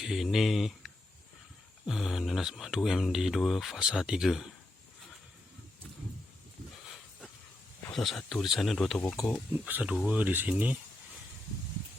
Okey, ini uh, nanas madu MD2 fasa 3 fasa 1 di sana 2 tau pokok fasa 2 di sini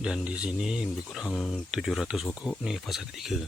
dan di sini lebih kurang 700 pokok. Ni fasa ketiga.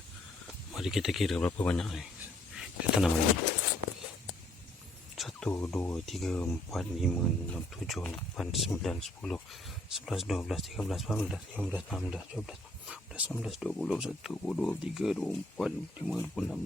Mari kita kira berapa banyak ni. Kita tanam lagi. 1, 2, 3, 4, 5, 6, 7, 8, 9, 10, 11, 12, 13, 14, 15, 16, 17, 18, 19, 20, 21, 22, 23, 24, 25, 26, 27, 28, 29, 30, 31, 32, 33, 34, 35, 36, 37, 38, 39, 40, 41, 42, 43, 44, 45, 46, 47, 48, 49, 50, 51, 52, 53, 54, 55, 56, 57, 58, 59, 60, 61, 62, 63, 64, 65, 66, 67, 68, 69, 70, 71, 72, 73, 74, 75, 76, 77, 78, 79, 80, 81, 82, 83, 84, 85, 86, 87, 88, 89, 90, 91, 92, 93, 94, 95, 96, 19, 20, 21, 22, 23,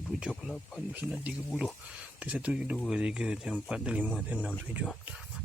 24, 25, 26, 27, 28, 29, 30, 31, 32, 33, 34, 35, 36, 37, 38,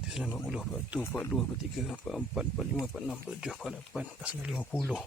39, 40, 41, 42, 43, 44, 45, 46, 47, 48,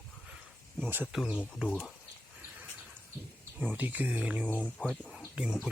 49, 50, 51, 52, 53, 54, 55,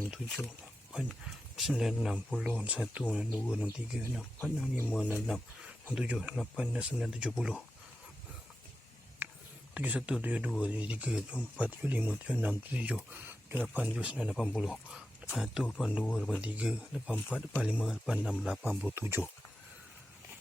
56, 57, 8, 9, 60, 61, 62, 63, 64, 65, 66, 67, 68, 69, 70, 71, 72, 73, 74, 75, 76, 77, 78, 79, 80, 81, 82, 83, 84, 85, 86, 87.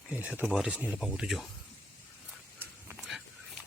Okey, satu baris ni 87.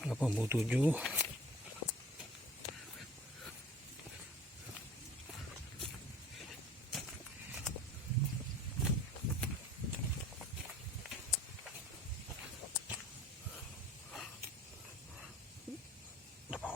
87.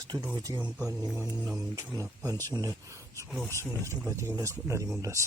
satu dua tiga empat lima enam tujuh lapan sembilan sepuluh sebelas dua belas tiga belas empat belas lima belas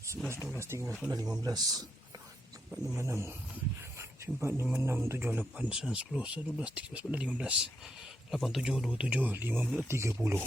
sebelas dua belas tiga belas empat belas lima belas empat lima enam empat lima enam tujuh lapan sembilan sepuluh satu belas tiga belas empat belas lima belas lapan tujuh dua tujuh lima belas tiga puluh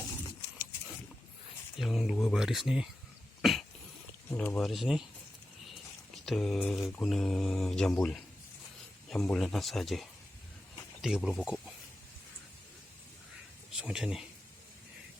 yang dua baris ni dua baris ni kita guna jambul jambul dan nasa je 30 pokok. So macam ni.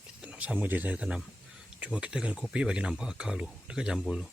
Kita tanam sama je saya tanam. Cuma kita kena kopi bagi nampak akar tu dekat jambul tu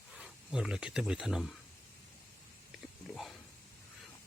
barulah kita boleh tanam. 30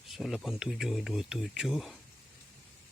so 87 27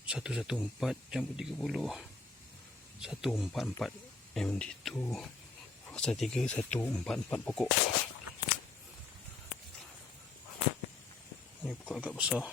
114 jambul 30 144 MD2 fasa 3 144 pokok. Ni pokok agak besar